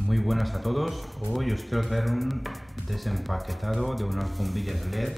Muy buenas a todos. Hoy os quiero traer un desempaquetado de unas bombillas LED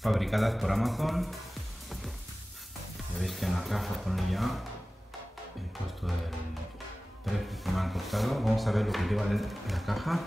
fabricadas por Amazon. Ya veis que en la caja pone ya el puesto del precio que me han costado. Vamos a ver lo que lleva la caja.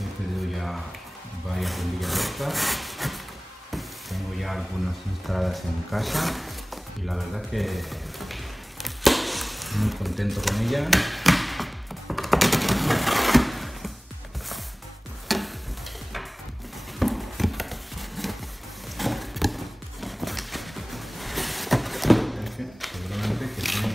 He pedido ya varias bombillas estas. Tengo ya algunas instaladas en casa y la verdad que muy contento con ellas.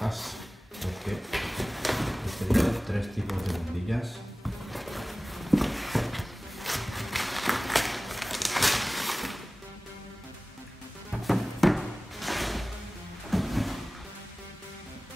Cajas porque he pedido tres tipos de bombillas.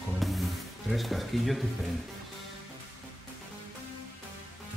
Con tres casquillos diferentes.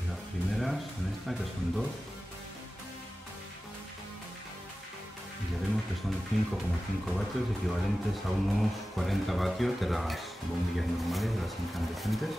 Las primeras son estas que son dos que son 5,5 vatios equivalentes a unos 40 vatios de las bombillas normales, de las incandescentes.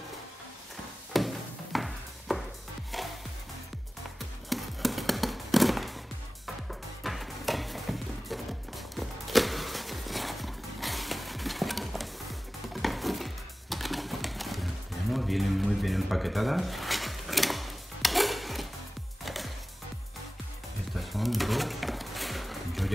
Vienen muy bien empaquetadas.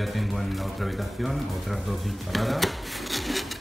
Tengo en la otra habitación otras dos instaladas,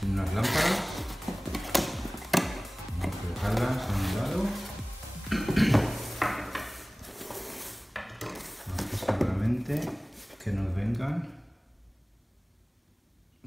unas lámparas. Vamos a dejarlas a un lado. Seguramente que nos vengan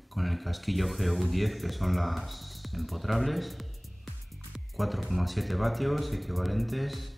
con el casquillo GU10 que son las empotrables. 4,7 vatios equivalentes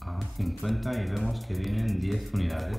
a 50 y vemos que vienen 10 unidades.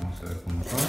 Vamos a ver cómo son.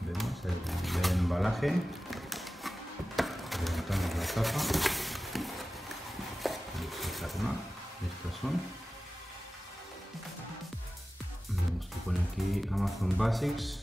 Vemos el, el embalaje. Levantamos la tapa. Estas son. Vemos que pone aquí Amazon Basics.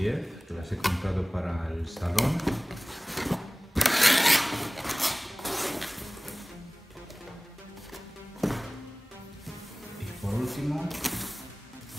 10 que las he comprado para el salón. Y por último,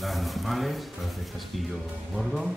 las normales, las de casquillo gordo.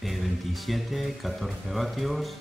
eh, 27, 14 vatios,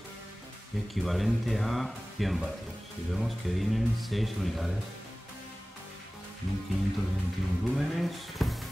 equivalente a 100 vatios. Y vemos que vienen 6 unidades. 1521 lúmenes.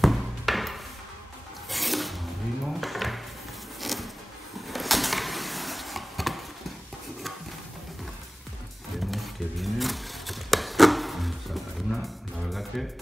Vemos que viene. Vamos a sacar una. La verdad que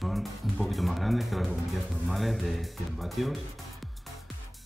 son un poquito más grandes que las bombillas normales de 100 vatios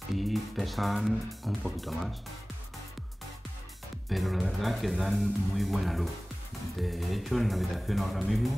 y pesan un poquito más. Pero la verdad que dan muy buena luz. De hecho, en la habitación ahora mismo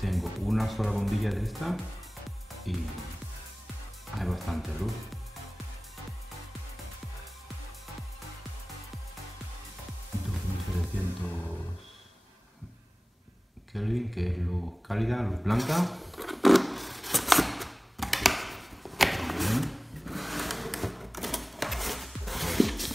tengo una sola bombilla de esta y bastante luz. Kelvin, que es luz cálida, luz blanca.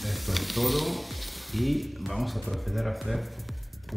Esto es todo y vamos a proceder a hacer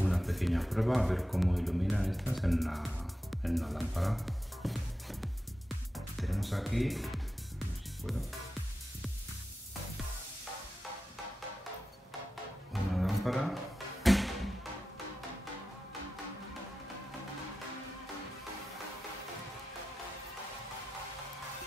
una pequeña prueba a ver cómo iluminan estas en la, en la lámpara. Tenemos aquí, si puedo, una lámpara.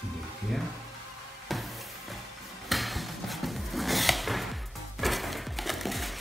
de IKEA.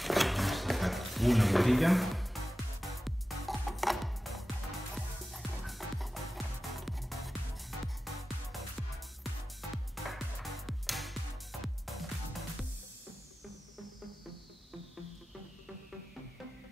Vamos a sacar una botella.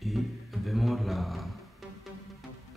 Y vemos la,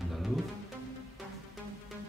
la luz.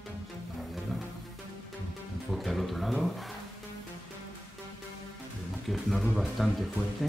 Vamos a cambiarla. Enfoque al otro lado. una luz bastante fuerte.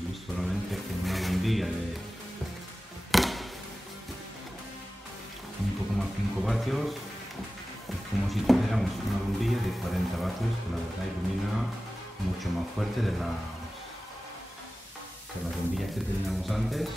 Y solamente con una bombilla de un poco más 5 vatios es como si tuviéramos una bombilla de 40 vatios que la verdad ilumina mucho más fuerte de las que las bombillas que teníamos antes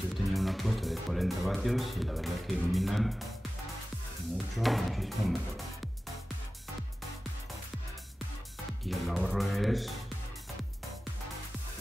yo tenía una puesta de 40 vatios y la verdad que iluminan mucho, muchísimo mejor. Y el ahorro es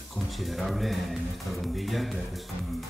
considerable en estas bombillas ya que son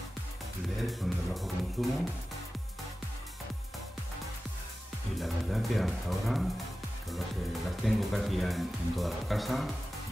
LED, son de bajo consumo. Y la verdad que hasta ahora las, tengo casi ya en, en toda la casa,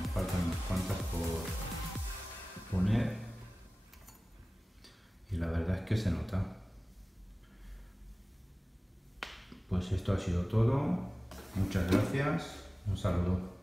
me faltan unas cuantas por poner y la verdad es que se nota. Pues esto ha sido todo. Muchas gracias. Un saludo.